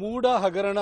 ಮೂಡ ಹಗರಣ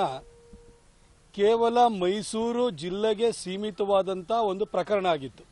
ಕೇವಲ ಮೈಸೂರು ಜಿಲ್ಲೆಗೆ ಸೀಮಿತವಾದಂಥ ಒಂದು ಪ್ರಕರಣ ಆಗಿತ್ತು.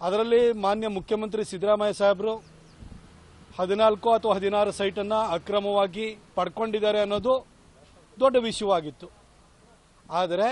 ಅದರಲ್ಲಿ ಮಾನ್ಯ ಮುಖ್ಯಮಂತ್ರಿ ಸಿದ್ದರಾಮಯ್ಯ ಸಾಹೇಬರು ಹದಿನಾಲ್ಕು ಅಥವಾ ಹದಿನಾರು ಸೈಟನ್ನು ಅಕ್ರಮವಾಗಿ ಪಡ್ಕೊಂಡಿದ್ದಾರೆ ಅನ್ನೋದು ದೊಡ್ಡ ವಿಷಯವಾಗಿತ್ತು ಆದರೆ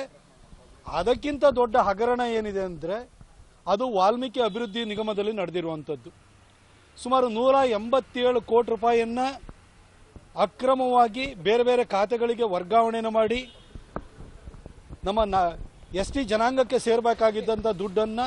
ಅದಕ್ಕಿಂತ ದೊಡ್ಡ ಹಗರಣ ಏನಿದೆ ಅಂದರೆ ಅದು ವಾಲ್ಮೀಕಿ ಅಭಿವೃದ್ಧಿ ನಿಗಮದಲ್ಲಿ ನಡೆದಿರುವಂಥದ್ದು. ಸುಮಾರು ನೂರ ಎಂಬತ್ತೇಳು ಕೋಟಿ ರೂಪಾಯಿಯನ್ನು ಅಕ್ರಮವಾಗಿ ಬೇರೆ ಬೇರೆ ಖಾತೆಗಳಿಗೆ ವರ್ಗಾವಣೆಯನ್ನು ಮಾಡಿ ನಮ್ಮ ನ ಎಸ್ ಟಿ ಜನಾಂಗಕ್ಕೆ ಸೇರಬೇಕಾಗಿದ್ದಂಥ ದುಡ್ಡನ್ನು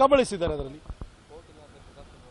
ಕಬಳಿಸಿದ್ದಾರೆ ಅದರಲ್ಲಿ.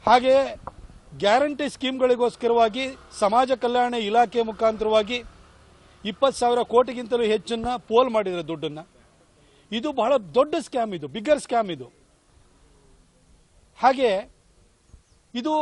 ಹಾಗೆಯೇ ಗ್ಯಾರಂಟಿ ಸ್ಕೀಮ್ಗಳಿಗೋಸ್ಕರವಾಗಿ ಸಮಾಜ ಕಲ್ಯಾಣ ಇಲಾಖೆ ಮುಖಾಂತರವಾಗಿ ಇಪ್ಪತ್ತು ಸಾವಿರ ಕೋಟಿಗಿಂತಲೂ ಹೆಚ್ಚನ್ನ ಪೋಲ್ ಮಾಡಿದ್ರೆ ದುಡ್ಡನ್ನು. ಇದು ಬಹಳ ದೊಡ್ಡ ಸ್ಕ್ಯಾಮ್ ಇದು ಬಿಗ್ಗರ್ ಸ್ಕ್ಯಾಮ್ ಇದು. ಹಾಗೆ ಇದು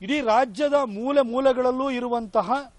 ಇಡೀ ರಾಜ್ಯದ ಮೂಲೆ ಮೂಲೆಗಳಲ್ಲೂ ಇರುವಂತಹ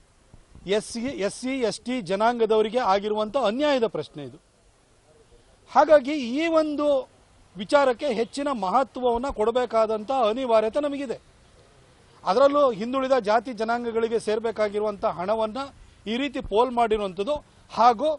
S C S C S T ಜನಾಂಗದವರಿಗೆ ಆಗಿರುವಂತಹ ಅನ್ಯಾಯದ ಪ್ರಶ್ನೆ ಇದು. ಹಾಗಾಗಿ ಈ ಒಂದು ವಿಚಾರಕ್ಕೆ ಹೆಚ್ಚಿನ ಮಹತ್ವವನ್ನು ಕೊಡಬೇಕಾದಂಥ ಅನಿವಾರ್ಯತೆ ನಮಗಿದೆ. ಅದರಲ್ಲೂ ಹಿಂದುಳಿದ ಜಾತಿ ಜನಾಂಗಗಳಿಗೆ ಸೇರಬೇಕಾಗಿರುವಂಥ ಹಣವನ್ನು ಈ ರೀತಿ ಪೋಲ್ ಮಾಡಿರುವಂಥದ್ದು. ಹಾಗೂ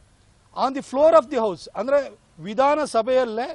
on the floor of the house ಅಂದರೆ ವಿಧಾನಸಭೆಯಲ್ಲೇ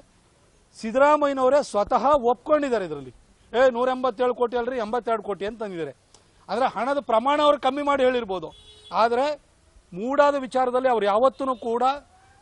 ಸಿದ್ದರಾಮಯ್ಯನವರೇ ಸ್ವತಃ ಒಪ್ಕೊಂಡಿದ್ದಾರೆ ಇದರಲ್ಲಿ. ಏ ನೂರ ಎಂಬತ್ತೇಳು ಕೋಟಿ ಅಲ್ರಿ, ಎಂಬತ್ತೆರಡು ಕೋಟಿ ಅಂತ ಅಂದಿದ್ದಾರೆ ಅಂದರೆ ಹಣದ ಪ್ರಮಾಣ ಅವರು ಕಮ್ಮಿ ಮಾಡಿ ಹೇಳಿರ್ಬೋದು. ಆದರೆ ಮೂಡಾದ ವಿಚಾರದಲ್ಲಿ ಅವ್ರು ಯಾವತ್ತೂ ಕೂಡ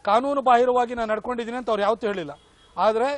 ಕಾನೂನು ಬಾಹಿರವಾಗಿ ನಾನು ನಡ್ಕೊಂಡಿದ್ದೀನಿ ಅಂತ ಅವ್ರು ಯಾವತ್ತೂ ಹೇಳಿಲ್ಲ. ಆದರೆ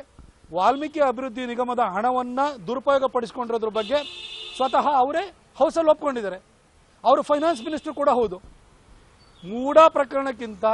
ವಾಲ್ಮೀಕಿ ಅಭಿವೃದ್ಧಿ ನಿಗಮದ ಹಣವನ್ನು ದುರುಪಯೋಗ ಪಡಿಸ್ಕೊಂಡಿರೋದ್ರ ಬಗ್ಗೆ ಸ್ವತಃ ಅವರೇ ಹೌಸಲ್ಲಿ ಒಪ್ಕೊಂಡಿದ್ದಾರೆ. ಅವರು ಫೈನಾನ್ಸ್ ಮಿನಿಸ್ಟರ್ ಕೂಡ ಹೌದು. ಮೂಡ ಪ್ರಕರಣಕ್ಕಿಂತ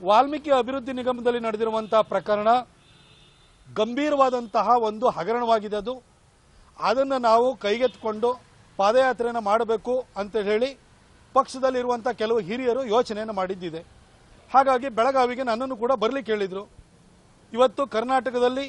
ವಾಲ್ಮೀಕಿ ಅಭಿವೃದ್ಧಿ ನಿಗಮದಲ್ಲಿ ನಡೆದಿರುವಂತಹ ಪ್ರಕರಣ ಗಂಭೀರವಾದಂತಹ ಒಂದು ಹಗರಣವಾಗಿದೆ ಅದು. ಅದನ್ನು ನಾವು ಕೈಗೆತ್ತಿಕೊಂಡು ಪಾದಯಾತ್ರೆಯನ್ನು ಮಾಡಬೇಕು ಅಂತ ಹೇಳಿ ಪಕ್ಷದಲ್ಲಿರುವಂಥ ಕೆಲವು ಹಿರಿಯರು ಯೋಚನೆಯನ್ನು ಮಾಡಿದ್ದಿದೆ. ಹಾಗಾಗಿ ಬೆಳಗಾವಿಗೆ ನನ್ನನ್ನು ಕೂಡ ಬರಲಿಕ್ಕೆ ಹೇಳಿದರು ಇವತ್ತು ಕರ್ನಾಟಕದಲ್ಲಿ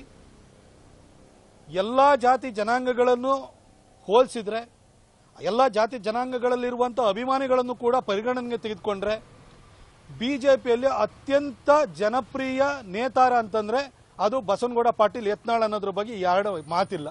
ಎಲ್ಲ ಜಾತಿ ಜನಾಂಗಗಳನ್ನು ಹೋಲಿಸಿದ್ರೆ, ಎಲ್ಲ ಜಾತಿ ಜನಾಂಗಗಳಲ್ಲಿರುವಂಥ ಅಭಿಮಾನಿಗಳನ್ನು ಕೂಡ ಪರಿಗಣನೆಗೆ ತೆಗೆದುಕೊಂಡ್ರೆ ಬಿ ಜೆ ಪಿಯಲ್ಲಿ ಅತ್ಯಂತ ಜನಪ್ರಿಯ ನೇತಾರ ಅಂತಂದ್ರೆ ಅದು ಬಸವನಗೌಡ ಪಾಟೀಲ್ ಯತ್ನಾಳ್ ಅನ್ನೋದ್ರ ಬಗ್ಗೆ ಎರಡು ಮಾತಿಲ್ಲ.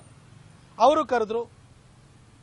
ಅವರು ಕರೆದ್ರು,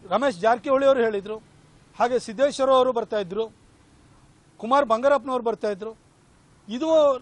ರಮೇಶ್ ಜಾರಕಿಹೊಳಿ ಅವರು ಹೇಳಿದರು, ಹಾಗೆ ಸಿದ್ದೇಶ್ವರ ಅವರು ಬರ್ತಾ ಇದ್ರು, ಕುಮಾರ್ ಬಂಗಾರಪ್ಪನವರು ಬರ್ತಾ ಇದ್ರು. ಇದು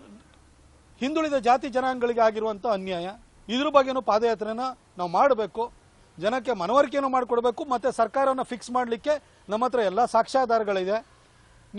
ಹಿಂದುಳಿದ ಜಾತಿ ಜನಾಂಗಗಳಿಗೆ ಆಗಿರುವಂಥ ಅನ್ಯಾಯ. ಇದ್ರ ಬಗ್ಗೆನೂ ಪಾದಯಾತ್ರೆನ ನಾವು ಮಾಡಬೇಕು. ಜನಕ್ಕೆ ಮನವರಿಕೆಯನ್ನು ಮಾಡಿಕೊಡ್ಬೇಕು. ಮತ್ತು ಸರ್ಕಾರವನ್ನು ಫಿಕ್ಸ್ ಮಾಡಲಿಕ್ಕೆ ನಮ್ಮ ಹತ್ರ ಎಲ್ಲ ಸಾಕ್ಷ್ಯಾಧಾರಗಳಿದೆ.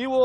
ನೀವು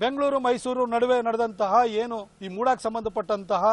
ಬೆಂಗಳೂರು, ಮೈಸೂರು ನಡುವೆ ನಡೆದಂತಹ ಏನು ಈ ಮೂಡಾಕ್ ಸಂಬಂಧಪಟ್ಟಂತಹ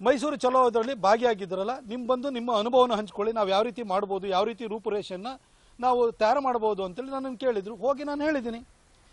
ಮೈಸೂರು ಚಲೋ ಅದರಲ್ಲಿ ಭಾಗಿಯಾಗಿದ್ದರಲ್ಲ ನಿಮ್ಮ ಬಂದು ನಿಮ್ಮ ಅನುಭವನ ಹಂಚ್ಕೊಳ್ಳಿ, ನಾವು ಯಾವ ರೀತಿ ಮಾಡ್ಬೋದು, ಯಾವ ರೀತಿ ರೂಪುರೇಷೆಯನ್ನು ನಾವು ತಯಾರು ಮಾಡ್ಬೋದು ಅಂತೇಳಿ ನನ್ನನ್ನು ಕೇಳಿದ್ರು. ಹೋಗಿ ನಾನು ಹೇಳಿದ್ದೀನಿ.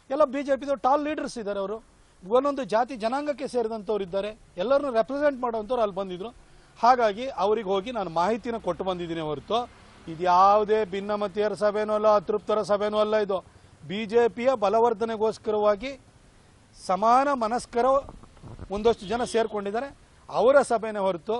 ಎಲ್ಲ ಬಿ ಜೆ ಟಾಲ್ ಲೀಡರ್ಸ್ ಇದ್ದಾರೆ ಅವರು. ಒಂದೊಂದು ಜಾತಿ ಜನಾಂಗಕ್ಕೆ ಸೇರಿದಂಥವ್ರು ಇದ್ದಾರೆ. ಎಲ್ಲರನ್ನು ರೆಪ್ರೆಸೆಂಟ್ ಮಾಡೋವಂಥವ್ರು ಅಲ್ಲಿ ಬಂದಿದ್ರು. ಹಾಗಾಗಿ ಅವ್ರಿಗೆ ಹೋಗಿ ನಾನು ಮಾಹಿತಿನ ಕೊಟ್ಟು ಬಂದಿದ್ದೀನಿ ಹೊರತು. ಇದು ಯಾವುದೇ ಭಿನ್ನಮತೀಯರ ಸಭೆನೂ ಅಲ್ಲ, ಅತೃಪ್ತರ ಸಭೆನೂ ಅಲ್ಲ ಇದು. ಬಿ ಜೆ ಪಿಯ ಬಲವರ್ಧನೆಗೋಸ್ಕರವಾಗಿ ಸಮಾನ ಮನಸ್ಕರ ಒಂದಷ್ಟು ಜನ ಸೇರ್ಕೊಂಡಿದ್ದಾರೆ. ಅವರ ಸಭೆನೇ ಹೊರತು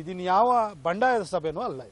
ಇದನ್ನ ಯಾವ ಬಂಡಾಯದ ಸಭೆನೂ ಅಲ್ಲ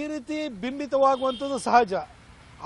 ಈ ರೀತಿ ಬಿಂಬಿತವಾಗುವಂಥದ್ದು ಸಹಜ.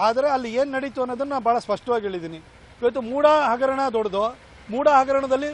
ಆದರೆ ಅಲ್ಲಿ ಏನು ನಡೀತು ಅನ್ನೋದನ್ನು ಭಾಳ ಸ್ಪಷ್ಟವಾಗಿ ಹೇಳಿದ್ದೀನಿ. ಇವತ್ತು ಮೂಡ ಹಗರಣ ದೊಡ್ಡದು. ಮೂಡ ಹಗರಣದಲ್ಲಿ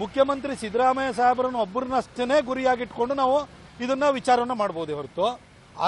ಮುಖ್ಯಮಂತ್ರಿ ಸಿದ್ದರಾಮಯ್ಯ ಸಾಹೇಬರನ್ನು ಒಬ್ಬರನ್ನಷ್ಟೇ ಗುರಿಯಾಗಿಟ್ಕೊಂಡು ನಾವು ಇದನ್ನ ವಿಚಾರವನ್ನು ಮಾಡ್ಬೋದು ಹೊರತು.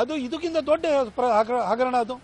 ಅದು ಇದಕ್ಕಿಂತ ದೊಡ್ಡ ಹಗರಣ ಅದು.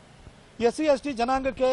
ಎಸ್ ಸಿ ಎಸ್ ಟಿ ಜನಾಂಗಕ್ಕೆ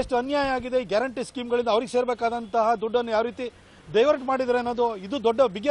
ಎಷ್ಟು ಅನ್ಯಾಯ ಆಗಿದೆ, ಗ್ಯಾರಂಟಿ ಸ್ಕೀಮ್ಗಳಿಂದ ಅವ್ರಿಗೆ ಸೇರಬೇಕಾದಂತಹ ದುಡ್ಡನ್ನು ಯಾವ ರೀತಿ ಡೈವರ್ಟ್ ಮಾಡಿದರೆ ಅನ್ನೋದು ಇದು ದೊಡ್ಡ ಬಿಗ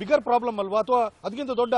ಬಿಗರ್ ಪ್ರಾಬ್ಲಮ್ ಅಲ್ವಾ? ಅಥವಾ ಅದಕ್ಕಿಂತ ದೊಡ್ಡ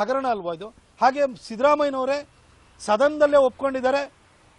ಹಗರಣ ಅಲ್ವಾ ಇದು? ಹಾಗೆ ಸಿದ್ದರಾಮಯ್ಯನವರೇ ಸದನದಲ್ಲೇ ಒಪ್ಕೊಂಡಿದ್ದಾರೆ,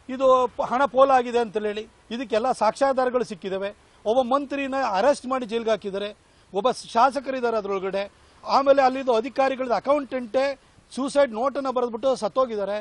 ಇದು ಹಣ ಪೋಲಾಗಿದೆ ಅಂತ ಹೇಳಿ. ಇದಕ್ಕೆಲ್ಲ ಸಾಕ್ಷ್ಯಾಧಾರಗಳು ಸಿಕ್ಕಿದ್ದಾವೆ ಒಬ್ಬ ಮಂತ್ರಿನ ಅರೆಸ್ಟ್ ಮಾಡಿ ಜೈಲಿಗೆ ಹಾಕಿದ್ದಾರೆ. ಒಬ್ಬ ಶಾಸಕರಿದ್ದಾರೆ ಅದರೊಳಗಡೆ. ಆಮೇಲೆ ಅಲ್ಲಿದ್ದು ಅಧಿಕಾರಿಗಳದ್ದು ಅಕೌಂಟೆಂಟೇ ಸೂಸೈಡ್ ನೋಟನ್ನು ಬರೆದ್ಬಿಟ್ಟು ಸತ್ತೋಗಿದ್ದಾರೆ.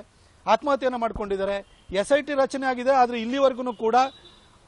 ಆತ್ಮಹತ್ಯೆಯನ್ನು ಮಾಡ್ಕೊಂಡಿದ್ದಾರೆ. ಎಸ್ ಐ ಟಿ ರಚನೆ ಆಗಿದೆ, ಆದರೆ ಇಲ್ಲಿವರೆಗೂ ಕೂಡ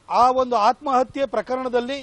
ಆ ಒಂದು ಆತ್ಮಹತ್ಯೆ ಪ್ರಕರಣದಲ್ಲಿ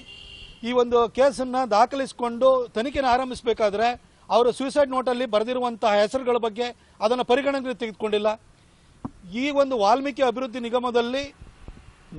ಈ ಒಂದು ಕೇಸನ್ನು ದಾಖಲಿಸಿಕೊಂಡು ತನಿಖೆನ ಆರಂಭಿಸಬೇಕಾದ್ರೆ ಅವರು ಸೂಸೈಡ್ ನೋಟಲ್ಲಿ ಬರೆದಿರುವಂತಹ ಹೆಸರುಗಳ ಬಗ್ಗೆ ಅದನ್ನು ಪರಿಗಣನೆಗೆ ತೆಗೆದುಕೊಂಡಿಲ್ಲ. ಈ ಒಂದು ವಾಲ್ಮೀಕಿ ಅಭಿವೃದ್ಧಿ ನಿಗಮದಲ್ಲಿ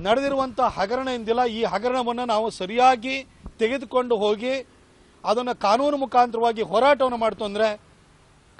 ನಡೆದಿರುವಂಥ ಹಗರಣ ಎಂದಿಲ್ಲ. ಈ ಹಗರಣವನ್ನು ನಾವು ಸರಿಯಾಗಿ ತೆಗೆದುಕೊಂಡು ಹೋಗಿ ಅದನ್ನು ಕಾನೂನು ಮುಖಾಂತರವಾಗಿ ಹೋರಾಟವನ್ನು ಮಾಡ್ತು ಅಂದರೆ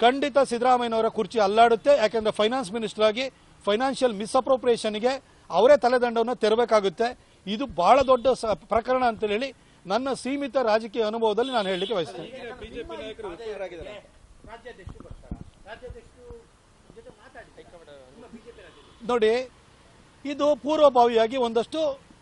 ಖಂಡಿತ ಸಿದ್ದರಾಮಯ್ಯನವರ ಕುರ್ಚಿ ಅಲ್ಲಾಡುತ್ತೆ, ಯಾಕೆಂದರೆ ಫೈನಾನ್ಸ್ ಮಿನಿಸ್ಟರ್ ಆಗಿ ಫೈನಾನ್ಷಿಯಲ್ ಮಿಸ್ಅಪ್ರೋಪ್ರಿಯೇಷನ್ಗೆ ಅವರೇ ತಲೆದಂಡವನ್ನು ತೆರಬೇಕಾಗುತ್ತೆ. ಇದು ಬಹಳ ದೊಡ್ಡ ಪ್ರಕರಣ ಅಂತ ಹೇಳಿ ನನ್ನ ಸೀಮಿತ ರಾಜಕೀಯ ಅನುಭವದಲ್ಲಿ ನಾನು ಹೇಳಲಿಕ್ಕೆ ಬಯಸ್ತೇನೆ. ನೋಡಿ, ಇದು ಪೂರ್ವಭಾವಿಯಾಗಿ ಒಂದಷ್ಟು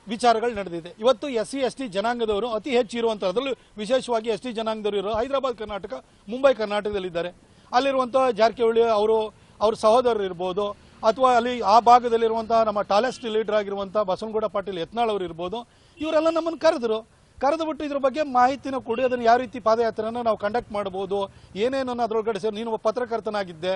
ವಿಚಾರಗಳು ನಡೆದಿದೆ. ಇವತ್ತು ಎಸ್ ಸಿ ಎಸ್ ಟಿ ಜನಾಂಗದವರು ಅತಿ ಹೆಚ್ಚು ಅದರಲ್ಲೂ ವಿಶೇಷವಾಗಿ ಎಸ್ ಟಿ ಜನಾಂಗದವರು ಇರೋ ಹೈದರಾಬಾದ್ ಕರ್ನಾಟಕ, ಮುಂಬೈ ಕರ್ನಾಟಕದಲ್ಲಿದ್ದಾರೆ. ಅಲ್ಲಿರುವಂತಹ ಜಾರಕಿಹೊಳಿ ಅವರು, ಅವ್ರ ಸಹೋದರರು ಇರ್ಬೋದು, ಅಥವಾ ಅಲ್ಲಿ ಆ ಭಾಗದಲ್ಲಿರುವಂತಹ ನಮ್ಮ ಟಾಲೆಸ್ಟ್ ಲೀಡರ್ ಆಗಿರುವಂತಹ ಬಸವನಗೌಡ ಪಾಟೀಲ್ ಯತ್ನಾಳ್ ಅವರು ಇರ್ಬೋದು, ಇವರೆಲ್ಲ ನಮ್ಮನ್ನು ಕರೆದ್ರು. ಕರೆದು ಬಿಟ್ಟು ಇದ್ರ ಬಗ್ಗೆ ಮಾಹಿತಿನ ಕೊಡಿ, ಅದನ್ನು ಯಾವ ರೀತಿ ಪಾದಯಾತ್ರೆಯನ್ನು ನಾವು ಕಂಡಕ್ಟ್ ಮಾಡ್ಬೋದು ಏನೇನು ಅದರೊಳಗಡೆ ಸರ್ ನೀನು ಪತ್ರಕರ್ತನಾಗಿದ್ದೆ,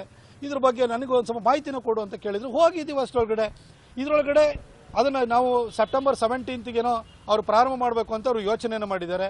ಇದ್ರ ಬಗ್ಗೆ ನನಗೂ ಒಂದು ಸ್ವಲ್ಪ ಮಾಹಿತಿನ ಕೊಡು ಅಂತ ಕೇಳಿದ್ರು. ಹೋಗಿದ್ದೀವಿ ಅಷ್ಟರೊಳಗಡೆ ಇದರೊಳಗಡೆ ಅದನ್ನು ನಾವು ಸೆಪ್ಟೆಂಬರ್ ಸೆವೆಂಟೀನ್ತ್ಗೇನೋ ಅವರು ಪ್ರಾರಂಭ ಮಾಡಬೇಕು ಅಂತ ಅವರು ಯೋಚನೆಯನ್ನು ಮಾಡಿದ್ದಾರೆ.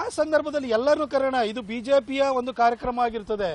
ಆ ಸಂದರ್ಭದಲ್ಲಿ ಎಲ್ಲರನ್ನೂ ಕರೆಯೋಣ, ಇದು ಬಿ ಜೆ ಪಿಯ ಒಂದು ಕಾರ್ಯಕ್ರಮ ಆಗಿರ್ತದೆ.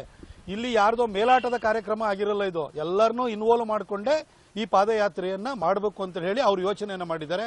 ಇಲ್ಲಿ ಯಾರ್ದೋ ಮೇಲಾಟದ ಕಾರ್ಯಕ್ರಮ ಆಗಿರಲ್ಲ ಇದು. ಎಲ್ಲರನ್ನೂ ಇನ್ವಾಲ್ವ್ ಮಾಡಿಕೊಂಡೇ ಈ ಪಾದಯಾತ್ರೆಯನ್ನು ಮಾಡಬೇಕು ಅಂತ ಹೇಳಿ ಅವರು ಯೋಚನೆಯನ್ನು ಮಾಡಿದ್ದಾರೆ.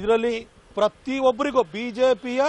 ಇದರಲ್ಲಿ ಪ್ರತಿಯೊಬ್ಬರಿಗೂ ಪಿಯ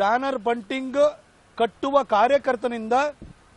ಬ್ಯಾನರ್ ಬಂಟಿಂಗ್ ಕಟ್ಟುವ ಕಾರ್ಯಕರ್ತನಿಂದ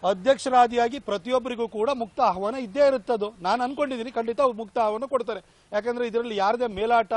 ಅಧ್ಯಕ್ಷರಾದಿಯಾಗಿ ಪ್ರತಿಯೊಬ್ಬರಿಗೂ ಕೂಡ ಮುಕ್ತ ಆಹ್ವಾನ ಇದ್ದೇ ಇರುತ್ತದು. ನಾನು ಅನ್ಕೊಂಡಿದ್ದೀನಿ ಖಂಡಿತ ಮುಕ್ತ ಆಹ್ವಾನ ಕೊಡ್ತಾರೆ. ಯಾಕಂದ್ರೆ ಇದರಲ್ಲಿ ಯಾರದೇ ಮೇಲಾಟ,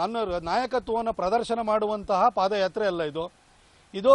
ನನ್ನ ನಾಯಕತ್ವವನ್ನು ಪ್ರದರ್ಶನ ಮಾಡುವಂತಹ ಪಾದಯಾತ್ರೆ ಅಲ್ಲ ಇದು. ಇದು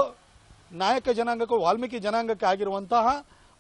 ನಾಯಕ ಜನಾಂಗಕ್ಕೂ, ವಾಲ್ಮೀಕಿ ಜನಾಂಗಕ್ಕೆ ಆಗಿರುವಂತಹ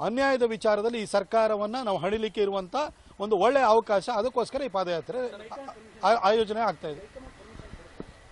ಅನ್ಯಾಯದ ವಿಚಾರದಲ್ಲಿ ಈ ಸರ್ಕಾರವನ್ನ ನಾವು ಹಣಿಲಿಕ್ಕೆ ಇರುವಂತಹ ಒಂದು ಒಳ್ಳೆಯ ಅವಕಾಶ. ಅದಕ್ಕೋಸ್ಕರ ಈ ಪಾದಯಾತ್ರೆ ಆಯೋಜನೆ ಆಗ್ತಾ ಇದೆ.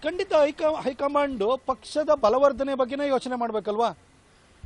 ಖಂಡಿತ ಹೈಕ, ಹೈಕಮಾಂಡ್ ಪಕ್ಷದ ಬಲವರ್ಧನೆ ಬಗ್ಗೆನೇ ಯೋಚನೆ ಮಾಡ್ಬೇಕಲ್ವಾ?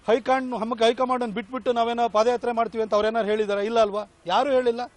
ಹೈಕಮಾಂಡ್, ನಮಗೆ ಹೈಕಮಾಂಡ್ ಅನ್ನು ಬಿಟ್ಬಿಟ್ಟು ನಾವೇನೋ ಪಾದಯಾತ್ರೆ ಮಾಡ್ತೀವಿ ಅಂತ ಅವ್ರೇನಾರು ಹೇಳಿದಾರ? ಇಲ್ಲ ಅಲ್ವಾ? ಯಾರು ಹೇಳಿಲ್ಲ.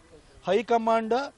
ಹೈಕಮಾಂಡ್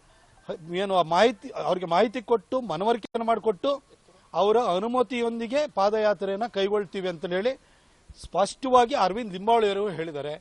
ಏನು ಮಾಹಿತಿ, ಅವ್ರಿಗೆ ಮಾಹಿತಿ ಕೊಟ್ಟು, ಮನವರಿಕೆಯನ್ನು ಮಾಡಿಕೊಟ್ಟು, ಅವರ ಅನುಮತಿಯೊಂದಿಗೆ ಪಾದಯಾತ್ರೆಯನ್ನು ಕೈಗೊಳ್ತೀವಿ ಅಂತ ಹೇಳಿ ಸ್ಪಷ್ಟವಾಗಿ ಅರವಿಂದ್ ಲಿಂಬಾವಳಿಯವರು ಹೇಳಿದ್ದಾರೆ.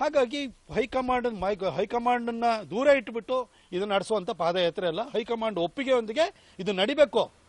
ಹಾಗಾಗಿ ಹೈಕಮಾಂಡ್, ಮೈ- ಹೈಕಮಾಂಡನ್ನು ದೂರ ಇಟ್ಬಿಟ್ಟು ಇದನ್ನ ನಡೆಸುವಂತ ಪಾದಯಾತ್ರೆ ಅಲ್ಲ. ಹೈಕಮಾಂಡ್ ಒಪ್ಪಿಗೆಯೊಂದಿಗೆ ಇದು ನಡಿಬೇಕು.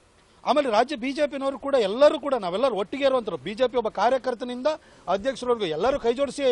ಆಮೇಲೆ ರಾಜ್ಯ ಬಿಜೆಪಿನವರು ಕೂಡ ಎಲ್ಲರೂ ಕೂಡ ನಾವೆಲ್ಲರೂ ಒಟ್ಟಿಗೆ ಇರುವಂತರು ಬಿಜೆಪಿ ಒಬ್ಬ ಕಾರ್ಯಕರ್ತನಿಂದ ಅಧ್ಯಕ್ಷರವರೆಗೂ ಎಲ್ಲರೂ ಕೈ ಜೋಡಿಸಿ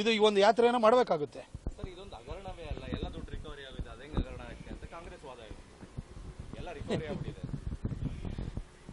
ಇದು ಈ ಒಂದು ಯಾತ್ರೆಯನ್ನು ಮಾಡಬೇಕಾಗುತ್ತೆ.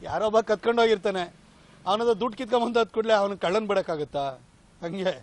ಯಾರೊಬ್ಬ ಕತ್ಕೊಂಡು ಹೋಗಿರ್ತಾನೆ. ಅವನದ ದುಡ್ಡು ಕಿತ್ಕೊಂಡ್ಬಂದು ಹತ್ ಕೂಡಲೇ ಅವನ ಕಳ್ಳನ್ ಬಿಡಕ್ಕಾಗುತ್ತಾ? ಹಂಗೆ.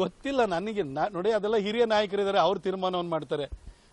ಗೊತ್ತಿಲ್ಲ ನನಗೆ ನೋಡಿ ಅದೆಲ್ಲ ಹಿರಿಯ ನಾಯಕರಿದ್ದಾರೆ ಅವ್ರು ತೀರ್ಮಾನವನ್ನು ಮಾಡ್ತಾರೆ.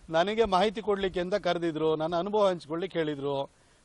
ನನಗೆ ಮಾಹಿತಿ ಕೊಡ್ಲಿಕ್ಕೆ ಅಂತ ಕರೆದಿದ್ರು? ನನ್ನ ಅನುಭವ ಹಂಚ್ಕೊಳ್ಳಿಕ್ಕೆ ಹೇಳಿದ್ರು.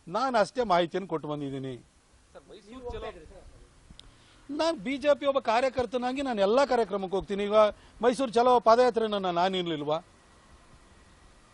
ನಾನು ಅಷ್ಟೇ ಮಾಹಿತಿಯನ್ನು ಕೊಟ್ಟು ಬಂದಿದ್ದೀನಿ. ನಾನು ಬಿಜೆಪಿ ಒಬ್ಬ ಕಾರ್ಯಕರ್ತನಾಗಿ ನಾನು ಎಲ್ಲ ಕಾರ್ಯಕ್ರಮಕ್ಕೆ ಹೋಗ್ತೀನಿ. ಈಗ ಮೈಸೂರು ಚಲೋ ಪಾದಯಾತ್ರೆ ನನ್ನ ನಾನಿರ್ಲಿಲ್ವಾ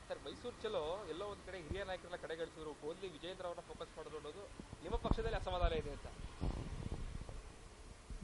ಸರ್ ಮೈಸೂರು ಚಲೋ ಎಲ್ಲೋ ಒಂದ್ ಕಡೆ ಹಿರಿಯ ನಾಯಕರನ್ನ ಕಡೆಗಣಿಸಿದ್ರು ಓನ್ಲಿ ವಿಜೇಂದ್ರ ಅವರನ್ನ ಫೋಕಸ್ ಮಾಡೋದು ಅನ್ನೋದು ನಿಮ್ಮ ಪಕ್ಷದಲ್ಲಿ ಅಸಮಾಧಾನ ಇದೆ ಅಂತ.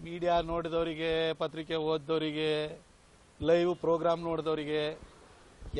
ಮೀಡಿಯಾ ನೋಡಿದವರಿಗೆ ಪತ್ರಿಕೆ ಓದಿದವರಿಗೆ ಲೈವ್ ಪ್ರೋಗ್ರಾಮ್ ನೋಡಿದವರಿಗೆ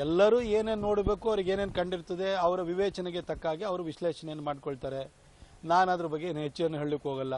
ಎಲ್ಲರೂ ಏನೇನು ನೋಡಬೇಕು, ಅವ್ರಿಗೆ ಏನೇನು ಕಂಡಿರ್ತದೆ, ಅವರ ವಿವೇಚನೆಗೆ ತಕ್ಕ ಹಾಗೆ ಅವರು ವಿಶ್ಲೇಷಣೆಯನ್ನು ಮಾಡ್ಕೊಳ್ತಾರೆ. ನಾನು ಅದ್ರ ಬಗ್ಗೆ ಏನು ಹೆಚ್ಚೇನು ಹೇಳಲಿಕ್ಕೆ ಹೋಗಲ್ಲ.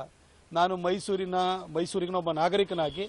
ನಾನು ಮೈಸೂರಿನ ಮೈಸೂರಿನ ಒಬ್ಬ ನಾಗರಿಕನಾಗಿ,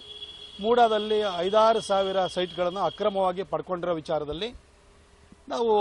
ಮೂಡಾದಲ್ಲಿ ಐದಾರು ಸಾವಿರ ಸೈಟ್ಗಳನ್ನು ಅಕ್ರಮವಾಗಿ ಪಡ್ಕೊಂಡಿರೋ ವಿಚಾರದಲ್ಲಿ ನಾವು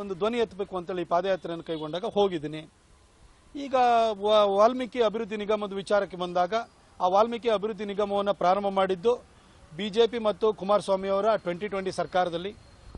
ಒಂದು ಧ್ವನಿ ಎತ್ತಬೇಕು ಅಂತೇಳಿ ಪಾದಯಾತ್ರೆಯನ್ನು ಕೈಗೊಂಡಾಗ ಹೋಗಿದ್ದೀನಿ. ಈಗ ವಾಲ್ಮೀಕಿ ಅಭಿವೃದ್ಧಿ ನಿಗಮದ ವಿಚಾರಕ್ಕೆ ಬಂದಾಗ, ಆ ವಾಲ್ಮೀಕಿ ಅಭಿವೃದ್ಧಿ ನಿಗಮವನ್ನು ಪ್ರಾರಂಭ ಮಾಡಿದ್ದು ಬಿಜೆಪಿ ಮತ್ತು ಕುಮಾರಸ್ವಾಮಿ ಅವರ ಟ್ವೆಂಟಿ ಟ್ವೆಂಟಿ ಸರ್ಕಾರದಲ್ಲಿ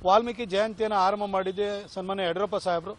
ವಾಲ್ಮೀಕಿ ಜಯಂತಿಯನ್ನು ಆರಂಭ ಮಾಡಿದ್ದೆ ಸನ್ಮಾನ್ಯ ಯಡಿಯೂರಪ್ಪ ಸಾಹೇಬರು.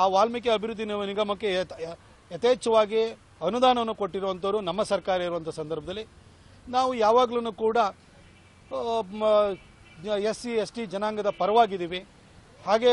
ಆ ವಾಲ್ಮೀಕಿ ಅಭಿವೃದ್ಧಿ ನಿಗಮಕ್ಕೆ ಯಥೇಚ್ಛವಾಗಿ ಅನುದಾನವನ್ನು ಕೊಟ್ಟಿರುವಂಥವರು ನಮ್ಮ ಸರ್ಕಾರ ಇರುವಂಥ ಸಂದರ್ಭದಲ್ಲಿ. ನಾವು ಯಾವಾಗಲೂ ಕೂಡ ಎಸ್ ಸಿ ಎಸ್ ಟಿ ಜನಾಂಗದ ಪರವಾಗಿದ್ದೀವಿ. ಹಾಗೆ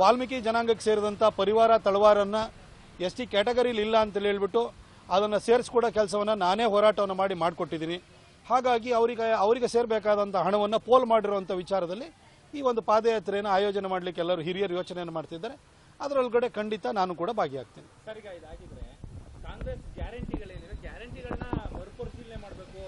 ವಾಲ್ಮೀಕಿ ಜನಾಂಗಕ್ಕೆ ಸೇರಿದಂಥ ಪರಿವಾರ ತಳವಾರನ್ನು ಎಸ್ ಟಿ ಕ್ಯಾಟಗರಿಲಿ ಇಲ್ಲ ಅಂತ ಹೇಳ್ಬಿಟ್ಟು ಅದನ್ನು ಸೇರಿಸ್ಕೊಡೋ ಕೆಲಸವನ್ನು ನಾನೇ ಹೋರಾಟವನ್ನು ಮಾಡಿ ಮಾಡಿಕೊಟ್ಟಿದ್ದೀನಿ. ಹಾಗಾಗಿ ಅವರಿಗೆ ಅವರಿಗೆ ಸೇರಬೇಕಾದಂಥ ಹಣವನ್ನು ಪೋಲ್ ಮಾಡಿರುವಂಥ ವಿಚಾರದಲ್ಲಿ ಈ ಒಂದು ಪಾದಯಾತ್ರೆಯನ್ನು ಆಯೋಜನೆ ಮಾಡಲಿಕ್ಕೆ ಎಲ್ಲರೂ ಹಿರಿಯರು ಯೋಚನೆಯನ್ನು ಮಾಡ್ತಿದ್ದಾರೆ. ಅದರೊಳಗಡೆ ಖಂಡಿತ ನಾನು ಕೂಡ ಭಾಗಿಯಾಗ್ತೀನಿ. ಸರ್ ಈಗ ಇದಾಗಿದ್ರೆ ಕಾಂಗ್ರೆಸ್ ಗ್ಯಾರಂಟಿಗಳೇನಿದೆ ಗ್ಯಾರಂಟಿಗಳನ್ನ ಮರುಪರಿಶೀಲನೆ ಮಾಡಬೇಕು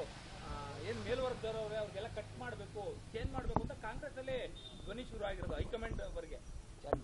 ಏನ್ ಮೇಲ್ವರ್ಗದವ್ರವ್ರೆ ಅವ್ರಿಗೆಲ್ಲ ಕಟ್ ಮಾಡಬೇಕು ಚೇಂಜ್ ಮಾಡಬೇಕು ಅಂತ ಕಾಂಗ್ರೆಸ್ ಅಲ್ಲಿ ಧ್ವನಿ ಶುರು ಆಗಿರೋದು ಹೈಕಮಾಂಡ್ ಅವರಿಗೆ.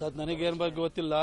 ಅದು ನನಗೇನು ಬಗ್ಗೆ ಗೊತ್ತಿಲ್ಲ.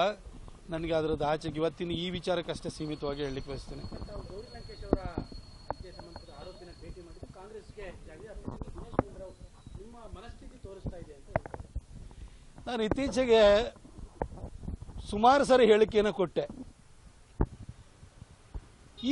ನನಗೆ ಅದರದ್ದು ಆಚೆಗೆ ಇವತ್ತಿನ ಈ ವಿಚಾರಕ್ಕಷ್ಟೇ ಸೀಮಿತವಾಗಿ ಹೇಳಲಿಕ್ಕೆ ಬಯಸ್ತೇನೆ ತಾವು ಗೌರಿ ಲಂಕೇಶ್ ಅವರ ಹತ್ಯೆ ಸಂಬಂಧಪಟ್ಟ ಆರೋಪಿನ ಭೇಟಿ ಮಾಡಿದ್ದು ಕಾಂಗ್ರೆಸ್ಗೆ ಜಾಗಿದೆ ಅಥವಾ ದಿನೇಶ್ ಗುಂಡೂರಾವ್ ನಿಮ್ಮ ಮನಸ್ಥಿತಿ ತೋರಿಸ್ತಾ ಇದೆ ಅಂತ ಹೇಳ್ತಾರೆ ನಾನು ಇತ್ತೀಚೆಗೆ ಸುಮಾರು ಸರಿ ಹೇಳಿಕೆಯನ್ನು ಕೊಟ್ಟೆ.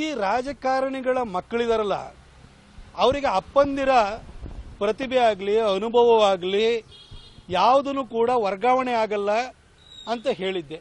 ಈ ರಾಜಕಾರಣಿಗಳ ಮಕ್ಕಳಿದಾರಲ್ಲ, ಅವರಿಗೆ ಅಪ್ಪಂದಿರ ಪ್ರತಿಭೆ ಆಗಲಿ, ಅನುಭವವಾಗಲಿ, ಯಾವುದನ್ನು ಕೂಡ ವರ್ಗಾವಣೆ ಆಗಲ್ಲ ಅಂತ ಹೇಳಿದ್ದೆ.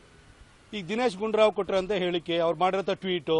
ಈಗ ದಿನೇಶ್ ಗುಂಡೂರಾವ್ ಕೊಟ್ಟಿರೋಂಥ ಹೇಳಿಕೆ, ಅವ್ರು ಮಾಡಿರೋಂಥ ಟ್ವೀಟು,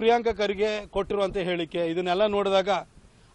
ಪ್ರಿಯಾಂಕಾ ಖರ್ಗೆ ಕೊಟ್ಟಿರುವಂಥ ಹೇಳಿಕೆ, ಇದನ್ನೆಲ್ಲ ನೋಡಿದಾಗ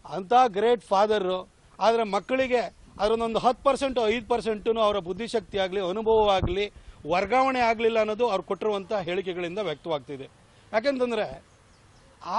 ಅಂಥ ಗ್ರೇಟ್ ಫಾದರು, ಆದರೆ ಮಕ್ಕಳಿಗೆ ಅದರೊಂದೊಂದು ಹತ್ತು ಪರ್ಸೆಂಟು ಐದು ಪರ್ಸೆಂಟು ಅವರ ಬುದ್ಧಿಶಕ್ತಿ ಆಗಲಿ, ಅನುಭವ ಆಗಲಿ, ವರ್ಗಾವಣೆ ಆಗಲಿಲ್ಲ ಅನ್ನೋದು ಅವ್ರು ಕೊಟ್ಟಿರುವಂಥ ಹೇಳಿಕೆಗಳಿಂದ ವ್ಯಕ್ತವಾಗ್ತಿದೆ. ಯಾಕೆಂತಂದರೆ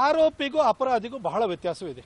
ಆರೋಪಿಗೂ ಅಪರಾಧಿಗೂ ಬಹಳ ವ್ಯತ್ಯಾಸವಿದೆ.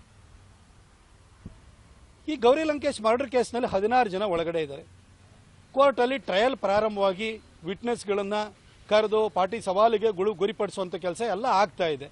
ಈ ಗೌರಿ ಲಂಕೇಶ್ ಮರ್ಡರ್ ಕೇಸ್ನಲ್ಲಿ ಹದಿನಾರು ಜನ ಒಳಗಡೆ ಇದ್ದಾರೆ. ಕೋರ್ಟಲ್ಲಿ ಟ್ರಯಲ್ ಪ್ರಾರಂಭವಾಗಿ ವಿಟ್ನೆಸ್ಗಳನ್ನು ಕರೆದು, ಪಾರ್ಟಿ ಸವಾಲಿಗೆ ಗುಳು ಗುರಿಪಡಿಸುವಂಥ ಕೆಲಸ ಎಲ್ಲ ಆಗ್ತಾ ಇದೆ.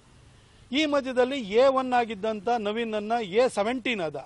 ಈ ಮಧ್ಯದಲ್ಲಿ ಎ ಒನ್ ಆಗಿದ್ದಂಥ ನವೀನನ್ನು ಎ ಸೆವೆಂಟೀನ್ ಅದ.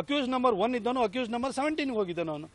ಅಕ್ಯೂಸ್ ನಂಬರ್ ಒನ್ ಇದ್ದವನು ಅಕ್ಯೂಸ್ ನಂಬರ್ ಸೆವೆಂಟೀನ್ಗೆ ಹೋಗಿದ್ದಾನು ಅವನು.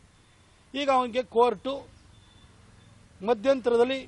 ಈಗ ಅವನಿಗೆ ಕೋರ್ಟು ಮಧ್ಯಂತರದಲ್ಲಿ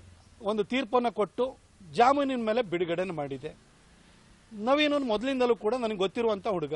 ಒಂದು ತೀರ್ಪನ್ನು ಕೊಟ್ಟು ಜಾಮೀನಿನ ಮೇಲೆ ಬಿಡುಗಡೆ ಮಾಡಿದೆ. ನವೀನನ್ ಮೊದಲಿಂದಲೂ ಕೂಡ ನನಗೆ ಗೊತ್ತಿರುವಂಥ ಹುಡುಗ.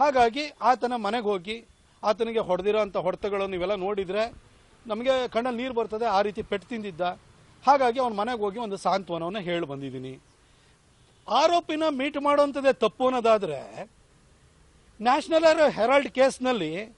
ಹಾಗಾಗಿ ಆತನ ಮನೆಗೆ ಹೋಗಿ, ಆತನಿಗೆ ಹೊಡೆದಿರೋಂಥ ಹೊಡೆತಗಳನ್ನು ನೀವೆಲ್ಲ ನೋಡಿದರೆ ನಮಗೆ ಕಣ್ಣಲ್ಲಿ ನೀರು ಬರ್ತದೆ, ಆ ರೀತಿ ಪೆಟ್ಟು ತಿಂದಿದ್ದ. ಹಾಗಾಗಿ ಅವನ ಮನೆಗೆ ಹೋಗಿ ಒಂದು ಸಾಂತ್ವನವನ್ನು ಹೇಳಿ ಬಂದಿದ್ದೀನಿ. ಆರೋಪಿನ ಮೀಟ್ ಮಾಡುವಂಥದ್ದೇ ತಪ್ಪು ಅನ್ನೋದಾದರೆ ನ್ಯಾಷನಲ್ ಹೆರಾಲ್ಡ್ ಕೇಸ್ನಲ್ಲಿ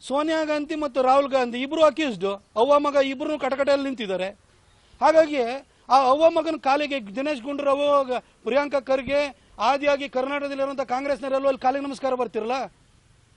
ಸೋನಿಯಾ ಗಾಂಧಿ ಮತ್ತು ರಾಹುಲ್ ಗಾಂಧಿ ಇಬ್ಬರು ಅಕ್ಯೂಸ್ಡ್, ಅವ್ವ ಮಗ ಇಬ್ಬರು ಕಟಕಟೆಯಲ್ಲಿ ನಿಂತಿದ್ದಾರೆ. ಹಾಗಾಗಿ ಆ ಅವ್ವ ಮಗನ ಕಾಲಿಗೆ ದಿನೇಶ್ ಗುಂಡೂರಾವ್ ಪ್ರಿಯಾಂಕಾ ಖರ್ಗೆ, ಆದಿಯಾಗಿ ಕರ್ನಾಟಕದಲ್ಲಿರುವಂಥ ಕಾಂಗ್ರೆಸ್ನವರೆಲ್ಲೂ ಅಲ್ಲಿ ಕಾಲಿಗೆ ನಮಸ್ಕಾರ ಬರ್ತಿರಲ್ಲ?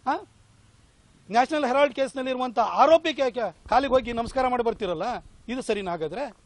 ಹಾಂ ನ್ಯಾಷನಲ್ ಹೆರಾಲ್ಡ್ ಕೇಸ್ನಲ್ಲಿ ಇರುವಂಥ ಆರೋಪಿಗೆ ಕ- ಕಾಲಿಗೆ ಹೋಗಿ ನಮಸ್ಕಾರ ಮಾಡಿ ಬರ್ತಿರಲ್ಲ? ಇದು ಸರಿನಾ ಹಾಗಾದ್ರೆ?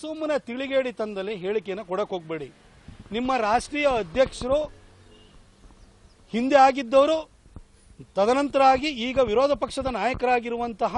ಸುಮ್ಮನೆ ತಿಳಿಗೇಡಿ ತಂದಲ್ಲಿ ಹೇಳಿಕೆಯನ್ನು ಕೊಡಕ್ಕೆ ಹೋಗ್ಬೇಡಿ. ನಿಮ್ಮ ರಾಷ್ಟ್ರೀಯ ಅಧ್ಯಕ್ಷರು ಹಿಂದೆ ಆಗಿದ್ದವರು ತದನಂತರ ಆಗಿ ಈಗ ವಿರೋಧ ಪಕ್ಷದ ನಾಯಕರಾಗಿರುವಂತಹ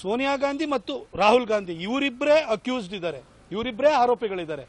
ಸೋನಿಯಾ ಗಾಂಧಿ ಮತ್ತು ರಾಹುಲ್ ಗಾಂಧಿ ಇವರಿಬ್ಬರೇ ಅಕ್ಯೂಸ್ಡ್ ಇದ್ದಾರೆ. ಇವರಿಬ್ಬರೇ ಆರೋಪಿಗಳಿದ್ದಾರೆ.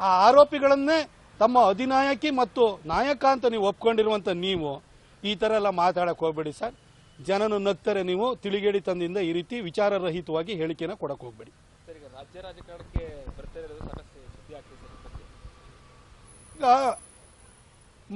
ಆ ಆರೋಪಿಗಳನ್ನೇ ತಮ್ಮ ಅಧಿನಾಯಕಿ ಮತ್ತು ನಾಯಕ ಅಂತ ನೀವು ಒಪ್ಕೊಂಡಿರುವಂಥ ನೀವು ಈ ತರ ಎಲ್ಲ ಮಾತಾಡಕ್ ಹೋಗ್ಬೇಡಿ ಸರ್. ಜನನು ನಗ್ತಾರೆ ನೀವು ತಿಳಿಗೇಡಿ ತಂದಿಂದ ಈ ರೀತಿ ವಿಚಾರರಹಿತವಾಗಿ ಹೇಳಿಕೆನ ಕೊಡಕ್ ಹೋಗ್ಬೇಡಿ. ರಾಜ್ಯ ರಾಜಕಾರಣಕ್ಕೆ ಈಗ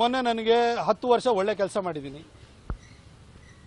ಮೊನ್ನೆ ನನಗೆ ಹತ್ತು ವರ್ಷ ಒಳ್ಳೆ ಕೆಲಸ ಮಾಡಿದ್ದೀನಿ.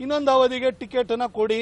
ಇನ್ನೊಂದು ಅವಧಿಗೆ ಟಿಕೆಟನ್ನು ಕೊಡಿ,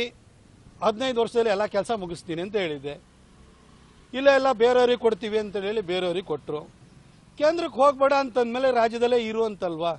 ಹದಿನೈದು ವರ್ಷದಲ್ಲಿ ಎಲ್ಲ ಕೆಲಸ ಮುಗಿಸ್ತೀನಿ ಅಂತ ಹೇಳಿದ್ದೆ. ಇಲ್ಲ, ಎಲ್ಲ ಬೇರೆಯವ್ರಿಗೆ ಕೊಡ್ತೀವಿ ಅಂತ ಹೇಳಿ ಬೇರೆಯವ್ರಿಗೆ ಕೊಟ್ಟರು. ಕೇಂದ್ರಕ್ಕೆ ಹೋಗ್ಬೇಡ ಅಂತಂದಮೇಲೆ ರಾಜ್ಯದಲ್ಲೇ ಇರುವಂತಲ್ವಾ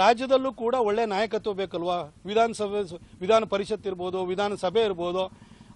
ರಾಜ್ಯದಲ್ಲೂ ಕೂಡ ಒಳ್ಳೆ ನಾಯಕತ್ವ ಬೇಕಲ್ವಾ? ವಿಧಾನಸಭೆ, ವಿಧಾನ ಪರಿಷತ್ ಇರ್ಬೋದು, ವಿಧಾನಸಭೆ ಇರ್ಬೋದು,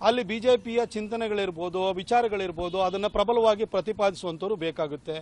ಅಲ್ಲಿ ಬಿ ಜೆ ಪಿಯ ಚಿಂತನೆಗಳಿರ್ಬೋದು, ವಿಚಾರಗಳಿರ್ಬೋದು, ಅದನ್ನು ಪ್ರಬಲವಾಗಿ ಪ್ರತಿಪಾದಿಸುವಂಥವ್ರು ಬೇಕಾಗುತ್ತೆ.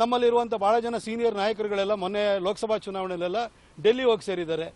ನಮ್ಮಲ್ಲಿರುವಂಥ ಭಾಳ ಜನ ಸೀನಿಯರ್ ನಾಯಕರುಗಳೆಲ್ಲ ಮೊನ್ನೆ ಲೋಕಸಭಾ ಚುನಾವಣೆಯಲ್ಲೆಲ್ಲ ಡೆಲ್ಲಿ ಹೋಗಿ ಸೇರಿದ್ದಾರೆ.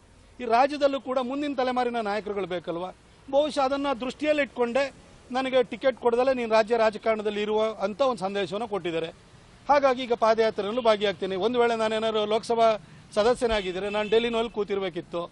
ಈ ರಾಜ್ಯದಲ್ಲೂ ಕೂಡ ಮುಂದಿನ ತಲೆಮಾರಿನ ನಾಯಕರುಗಳು ಬೇಕಲ್ವಾ? ಬಹುಶಃ ಅದನ್ನು ದೃಷ್ಟಿಯಲ್ಲಿ ಇಟ್ಕೊಂಡೆ ನನಗೆ ಟಿಕೆಟ್ ಕೊಡದಲ್ಲೇ ನೀನು ರಾಜ್ಯ ರಾಜಕಾರಣದಲ್ಲಿ ಇರುವ ಅಂತ ಒಂದು ಸಂದೇಶವನ್ನು ಕೊಟ್ಟಿದ್ದಾರೆ. ಹಾಗಾಗಿ ಈಗ ಪಾದಯಾತ್ರೆಯಲ್ಲೂ ಭಾಗಿಯಾಗ್ತೀನಿ. ಒಂದು ವೇಳೆ ನಾನೇನಾದ್ರು ಲೋಕಸಭಾ ಸದಸ್ಯನಾಗಿದ್ದರೆ ನಾನು ಡೆಲ್ಲಿನಲ್ಲಿ ಕೂತಿರಬೇಕಿತ್ತು.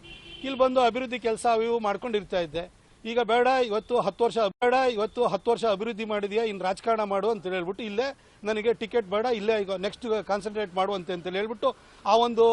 ಇಲ್ಲಿ ಬಂದು ಅಭಿವೃದ್ಧಿ ಕೆಲಸ ಅವು ಇವು ಮಾಡ್ಕೊಂಡು ಇರ್ತಾ ಇದ್ದೆ. ಈಗ ಬೇಡ, ಇವತ್ತು ಹತ್ತು ವರ್ಷ ಬೇಡ, ಇವತ್ತು ಹತ್ತು ವರ್ಷ ಅಭಿವೃದ್ಧಿ ಮಾಡಿದೆಯಾ ಇನ್ನು ರಾಜಕಾರಣ ಮಾಡು ಅಂತ ಹೇಳ್ಬಿಟ್ಟು ಇಲ್ಲೇ ನನಗೆ ಟಿಕೆಟ್ ಬೇಡ, ಇಲ್ಲೇ ಈಗ ನೆಕ್ಸ್ಟ್ ಕಾನ್ಸಂಟ್ರೇಟ್ ಮಾಡುವಂತೆ ಅಂತ ಹೇಳ್ಬಿಟ್ಟು ಆ ಒಂದು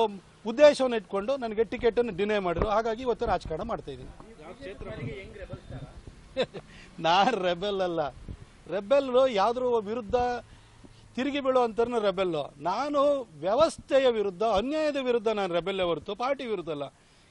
ಉದ್ದೇಶವನ್ನು ಇಟ್ಕೊಂಡು ನನಗೆ ಟಿಕೆಟನ್ನು ಡಿನೇ ಮಾಡಿದ್ರು. ಹಾಗಾಗಿ ಇವತ್ತು ರಾಜಕಾರಣ ಮಾಡ್ತಾ ಇದ್ದೀನಿ. ನಾನು ರೆಬೆಲ್ ಅಲ್ಲ. ರೆಬೆಲ್ ಯಾವ್ದ್ರ ವಿರುದ್ಧ ತಿರುಗಿ ಬೀಳುವಂತ ರೆಬೆಲ್ಲು ನಾನು ವ್ಯವಸ್ಥೆಯ ವಿರುದ್ಧ, ಅನ್ಯಾಯದ ವಿರುದ್ಧ ನಾನು ರೆಬೆಲ್ಲೇ ಹೊರತು, ಪಾರ್ಟಿ ವಿರುದ್ಧ ಅಲ್ಲ.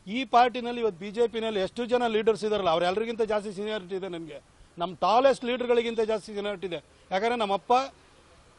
ಈ ಪಾರ್ಟಿನಲ್ಲಿ ಇವತ್ತು ಬಿಜೆಪಿನಲ್ಲಿ ಎಷ್ಟು ಜನ ಲೀಡರ್ಸ್ ಇದಾರಲ್ಲ ಅವರೆಲ್ಲರಿಗಿಂತ ಜಾಸ್ತಿ ಸೀನಿಯಾರಿಟಿ ಇದೆ ನನಗೆ ನಮ್ಮ ಟಾಲೆಸ್ಟ್ ಲೀಡರ್ಗಳಿಗಿಂತ ಜಾಸ್ತಿ ಸೀನಿಯಾರಿಟಿ ಇದೆ. ಯಾಕಂದರೆ ನಮ್ಮಪ್ಪ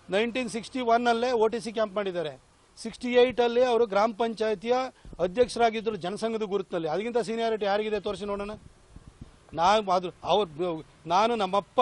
ನೈನ್ಟೀನ್ ಸಿಕ್ಸ್ಟಿ ಒನ್ನಲ್ಲೇ ಓ ಟಿ ಸಿ ಕ್ಯಾಂಪ್ ಮಾಡಿದ್ದಾರೆ. ಸಿಕ್ಸ್ಟಿ ಏಯ್ಟಲ್ಲಿ ಅವರು ಗ್ರಾಮ ಪಂಚಾಯತಿಯ ಅಧ್ಯಕ್ಷರಾಗಿದ್ದರು ಜನಸಂಘದ ಗುರುತಿನಲ್ಲಿ. ಅದಕ್ಕಿಂತ ಸೀನಿಯಾರಿಟಿ ಯಾರಿಗಿದೆ ತೋರಿಸಿ ನೋಡೋಣ. ನಾನು ಅದು, ಅವ್ರು, ನಾನು ನಮ್ಮಪ್ಪ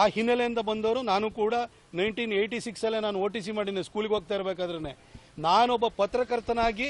ಆ ಹಿನ್ನೆಲೆಯಿಂದ ಬಂದವರು, ನಾನು ಕೂಡ ನೈನ್ಟೀನ್ ಏಯ್ಟಿ ಸಿಕ್ಸಲ್ಲೇ ನಾನು ಓ ಟಿ ಸಿ ಮಾಡಿದ್ದೆ ಸ್ಕೂಲಿಗೆ ಹೋಗ್ತಾ ಇರಬೇಕಾದ್ರೆ ನಾನೊಬ್ಬ ಪತ್ರಕರ್ತನಾಗಿ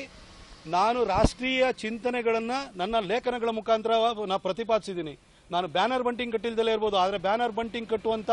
ನಾನು ರಾಷ್ಟ್ರೀಯ ಚಿಂತನೆಗಳನ್ನು ನನ್ನ ಲೇಖನಗಳ ಮುಖಾಂತರ ನಾನು ಪ್ರತಿಪಾದಿಸಿದ್ದೀನಿ. ನಾನು ಬ್ಯಾನರ್ ಬಂಟಿಂಗ್ ಕಟ್ಟಿಲ್ದಲೇ ಇರ್ಬೋದು, ಆದರೆ ಬ್ಯಾನರ್ ಬಂಟಿಂಗ್ ಕಟ್ಟುವಂಥ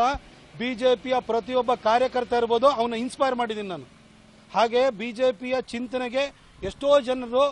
ಬಿ ಜೆ ಪಿಯ ಪ್ರತಿಯೊಬ್ಬ ಕಾರ್ಯಕರ್ತ ಇರ್ಬೋದು ಅವನ್ನ ಇನ್ಸ್ಪೈರ್ ಮಾಡಿದ್ದೀನಿ ನಾನು. ಹಾಗೆ ಬಿಜೆಪಿಯ ಚಿಂತನೆಗೆ ಎಷ್ಟೋ ಜನರು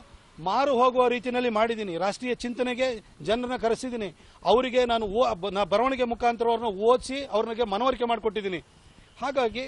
ಮಾರು ಹೋಗುವ ರೀತಿಯಲ್ಲಿ ಮಾಡಿದ್ದೀನಿ. ರಾಷ್ಟ್ರೀಯ ಚಿಂತನೆಗೆ ಜನರನ್ನ ಕರೆಸಿದ್ದೀನಿ. ಅವರಿಗೆ ನಾನು ಓ ಬರವಣಿಗೆ ಮುಖಾಂತರ ಅವ್ರನ್ನ ಓದಿಸಿ ಅವ್ರಿಗೆ ಮನವರಿಕೆ ಮಾಡಿಕೊಟ್ಟಿದ್ದೀನಿ. ಹಾಗಾಗಿ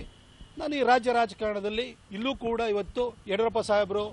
ನಾನು ಈ ರಾಜ್ಯ ರಾಜಕಾರಣದಲ್ಲಿ ಇಲ್ಲೂ ಕೂಡ ಇವತ್ತು ಯಡಿಯೂರಪ್ಪ ಸಾಹೇಬರು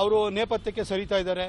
ಅವರು ನೇಪಥ್ಯಕ್ಕೆ ಸರಿತಾ ಇದ್ದಾರೆ.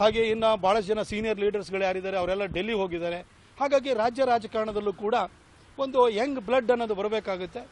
ಹಾಗೆ ಇನ್ನು ಭಾಳಷ್ಟು ಜನ ಸೀನಿಯರ್ ಲೀಡರ್ಸ್ಗಳು ಯಾರಿದ್ದಾರೆ ಅವರೆಲ್ಲ ಡೆಲ್ಲಿ ಹೋಗಿದ್ದಾರೆ. ಹಾಗಾಗಿ ರಾಜ್ಯ ರಾಜಕಾರಣದಲ್ಲೂ ಕೂಡ ಒಂದು ಯಂಗ್ ಬ್ಲಡ್ ಅನ್ನೋದು ಬರಬೇಕಾಗುತ್ತೆ.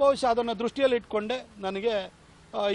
ಬಹುಶಃ ಅದನ್ನು ದೃಷ್ಟಿಯಲ್ಲಿ ಇಟ್ಕೊಂಡೆ ನನಗೆ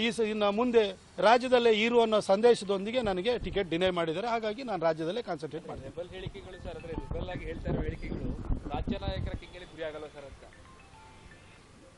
ಈ ಸ ಇನ್ನು ಮುಂದೆ ರಾಜ್ಯದಲ್ಲೇ ಇರು ಅನ್ನೋ ಸಂದೇಶದೊಂದಿಗೆ ನನಗೆ ಟಿಕೆಟ್ ಡಿನೈ ಮಾಡಿದ್ದಾರೆ. ಹಾಗಾಗಿ ನಾನು ರಾಜ್ಯದಲ್ಲೇ ಕಾನ್ಸಂಟ್ರೇಟ್ ಮಾಡಿದೆ ಹೇಳಿಕೆಗಳು ಸರ್ ಅಂದ್ರೆ ರೆಬಲ್ ಆಗಿ ಹೇಳ್ತಾ ಇರೋ ಹೇಳಿಕೆಗಳು ರಾಜ್ಯ ನಾಯಕರ ಕಿಂಗಲಿ ಗುರಿ ಸರ್ ಅಂತ.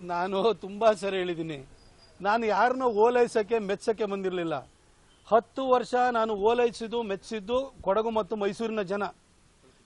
ನಾನು ತುಂಬ ಸರಿ ಹೇಳಿದ್ದೀನಿ. ನಾನು ಯಾರನ್ನ ಓಲೈಸಕ್ಕೆ ಮೆಚ್ಚಕ್ಕೆ ಬಂದಿರಲಿಲ್ಲ. ಹತ್ತು ವರ್ಷ ನಾನು ಓಲೈಸಿದ್ದು, ಮೆಚ್ಚಿದ್ದು ಕೊಡಗು ಮತ್ತು ಮೈಸೂರಿನ ಜನ.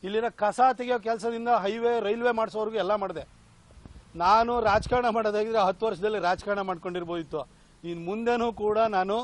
ಇಲ್ಲಿನ ಕಸ ತೆಗೆಯೋ ಕೆಲಸದಿಂದ ಹೈವೇ, ರೈಲ್ವೆ ಮಾಡಿಸೋರ್ಗು ಎಲ್ಲ ಮಾಡಿದೆ. ನಾನು ರಾಜಕಾರಣ ಮಾಡೋದಾಗಿದ್ರೆ ಹತ್ತು ವರ್ಷದಲ್ಲಿ ರಾಜಕಾರಣ ಮಾಡ್ಕೊಂಡಿರ್ಬೋದಿತ್ತು. ಇನ್ನು ಮುಂದೆನೂ ಕೂಡ ನಾನು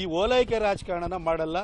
ಈ ಓಲೈಕೆ ರಾಜಕಾರಣನ ಮಾಡಲ್ಲ.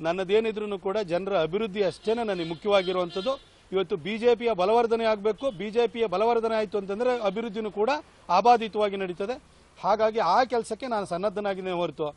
ನನ್ನದೇನಿದ್ರೂ ಕೂಡ ಜನರ ಅಭಿವೃದ್ಧಿ ಅಷ್ಟೇ ನನಗೆ ಮುಖ್ಯವಾಗಿರುವಂಥದ್ದು. ಇವತ್ತು ಬಿಜೆಪಿಯ ಬಲವರ್ಧನೆ ಆಗಬೇಕು. ಬಿಜೆಪಿಯ ಬಲವರ್ಧನೆ ಆಯಿತು ಅಂತಂದರೆ ಅಭಿವೃದ್ಧಿನೂ ಕೂಡ ಅಬಾಧಿತವಾಗಿ ನಡೀತದೆ. ಹಾಗಾಗಿ ಆ ಕೆಲಸಕ್ಕೆ ನಾನು ಸನ್ನದ್ಧನಾಗಿದ್ದೇನೆ ಹೊರತು.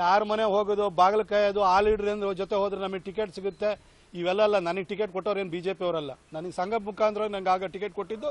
ಯಾರ ಮನೆ ಹೋಗೋದು ಬಾಗಿಲು ಕಾಯೋದು ಆ ಅಂದ್ರೆ ಜೊತೆ ಹೋದ್ರೆ ನಮಗೆ ಟಿಕೆಟ್ ಸಿಗುತ್ತೆ. ಇವೆಲ್ಲ ನನಗೆ ಟಿಕೆಟ್ ಕೊಟ್ಟವ್ರು ಏನು ಬಿ ಜೆ ಪಿ ಅವರಲ್ಲ. ನನಗೆ ಸಂಘ ಮುಖಾಂತರ ನಂಗೆ ಆಗ ಟಿಕೆಟ್ ಕೊಟ್ಟಿದ್ದು.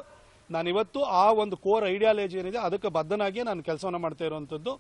ನಾನು ಇವತ್ತು ಆ ಒಂದು ಕೋರ್ ಐಡಿಯಾಲಜಿ ಏನಿದೆ, ಅದಕ್ಕೆ ಬದ್ಧನಾಗಿ ನಾನು ಕೆಲಸವನ್ನು ಮಾಡ್ತಾ ಇರುವಂಥದ್ದು.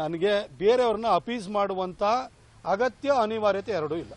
ನನಗೆ ಬೇರೆಯವ್ರನ್ನ ಅಪೀಸ್ ಮಾಡುವಂಥ ಅಗತ್ಯ, ಅನಿವಾರ್ಯತೆ ಎರಡೂ ಇಲ್ಲ.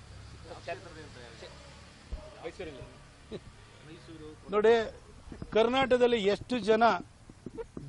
ನೋಡಿ, ಕರ್ನಾಟಕದಲ್ಲಿ ಎಷ್ಟು ಜನ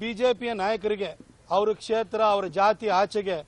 ಬಿ ಜೆ ಪಿಯ ನಾಯಕರಿಗೆ ಅವ್ರ ಕ್ಷೇತ್ರ, ಅವರ ಜಾತಿ ಆಚೆಗೆ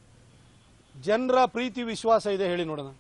ಜನರ ಪ್ರೀತಿ ವಿಶ್ವಾಸ ಇದೆ ಹೇಳಿ ನೋಡೋಣ.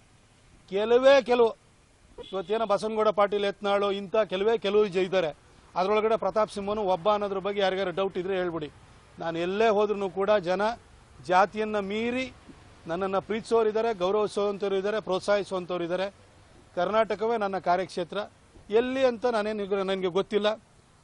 ಕೆಲವೇ ಕೆಲವು, ಇವತ್ತೇನೋ ಬಸವನಗೌಡ ಪಾಟೀಲ್ ಎತ್ನಾಳು ಇಂಥ ಕೆಲವೇ ಕೆಲವು ಇದ್ದಾರೆ. ಅದರೊಳಗಡೆ ಪ್ರತಾಪ್ ಸಿಂಹನು ಒಬ್ಬ ಅನ್ನೋದ್ರ ಬಗ್ಗೆ ಯಾರಿಗಾರು ಡೌಟ್ ಇದ್ರೆ ಹೇಳ್ಬಿಡಿ. ನಾನು ಎಲ್ಲೇ ಹೋದ್ರೂ ಕೂಡ ಜನ ಜಾತಿಯನ್ನು ಮೀರಿ ನನ್ನನ್ನು ಪ್ರೀತಿಸೋರು ಇದ್ದಾರೆ ಗೌರವಿಸುವಂಥವ್ರು ಇದ್ದಾರೆ, ಪ್ರೋತ್ಸಾಹಿಸುವಂಥವ್ರು ಇದ್ದಾರೆ. ಕರ್ನಾಟಕವೇ ನನ್ನ ಕಾರ್ಯಕ್ಷೇತ್ರ. ಎಲ್ಲಿ ಅಂತ ನಾನೇನು ನನಗೆ ಗೊತ್ತಿಲ್ಲ.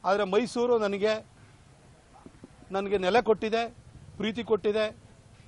ಆದರೆ ಮೈಸೂರು ನನಗೆ ನನಗೆ ನೆಲೆ ಕೊಟ್ಟಿದೆ, ಪ್ರೀತಿ ಕೊಟ್ಟಿದೆ.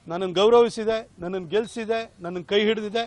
ನನ್ನನ್ನು ಗೌರವಿಸಿದೆ ನನ್ನನ್ನು ಗೆಲ್ಲಿಸಿದೆ ನನ್ನನ್ನು ಕೈ ಹಿಡಿದಿದೆ.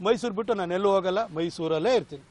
ಮೈಸೂರು ಬಿಟ್ಟು ನಾನು ಎಲ್ಲೂ ಹೋಗಲ್ಲ ಮೈಸೂರಲ್ಲೇ ಇರ್ತೀನಿ.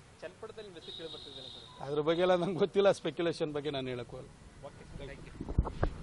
ಅದ್ರ ಬಗ್ಗೆ ಎಲ್ಲ ನಂಗೆ ಗೊತ್ತಿಲ್ಲ ಸ್ಪೆಕ್ಯುಲೇಷನ್ ಬಗ್ಗೆ ನಾನು ಹೇಳಕ್ಕೆ ಹೋಗಲ್ಲ ಓಕೆ ಥ್ಯಾಂಕ್ ಯು